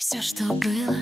Все, что было,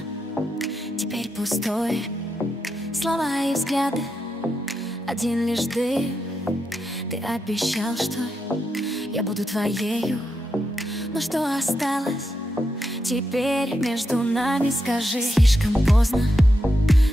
теперь пустое Слова и взгляды, один лишь дым. Ты обещал, что я буду твоею. Но что осталось теперь между нами, скажи. Слишком поздно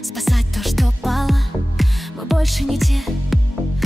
спасать то, что пало. Мы больше не те,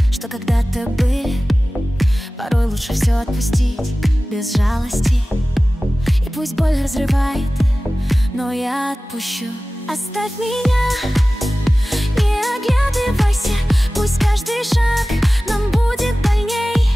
что когда-то были. Порой лучше все отпустить без жалости пусть боль разрывает но я отпущу. Оставь меня, не оглядывайся Пусть каждый шаг нам будет больней.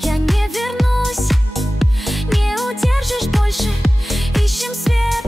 Я не вернусь, не удержишь больше. Ищем свет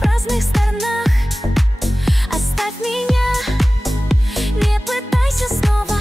в разных сторонах. Оставь меня, не пытайся снова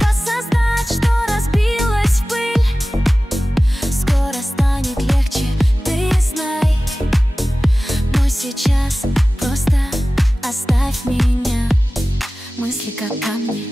Воссоздать, что разбилось в пыль. Скоро станет легче, камни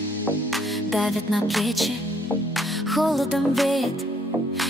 давят на плечи. Холодом веет,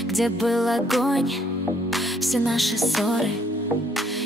где был огонь. Все наши ссоры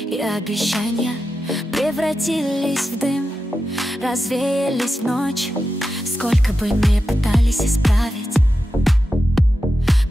и обещания Превратились в дым, развеялись в ночь. Сколько бы мы пытались исправить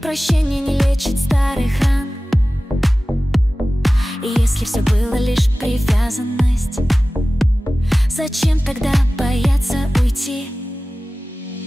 Прощение не лечит старых ран. И если все было лишь привязанность Зачем тогда бояться?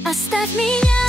Оставь меня,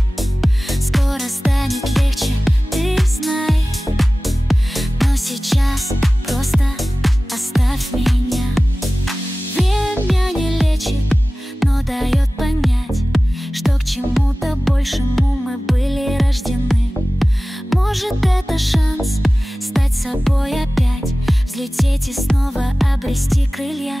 собой опять. Взлететь и снова обрести крылья.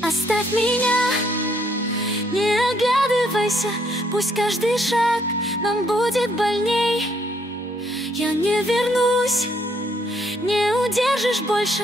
Оставь меня, не оглядывайся. Пусть каждый шаг нам будет больней. Я не вернусь, не удержишь больше.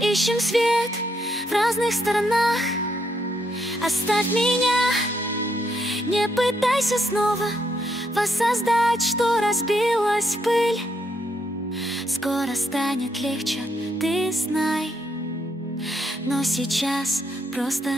Ищем свет в разных сторонах. Оставь меня, не пытайся снова Воссоздать, что разбилась пыль Скоро станет легче, ты знай. Но сейчас просто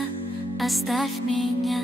оставь меня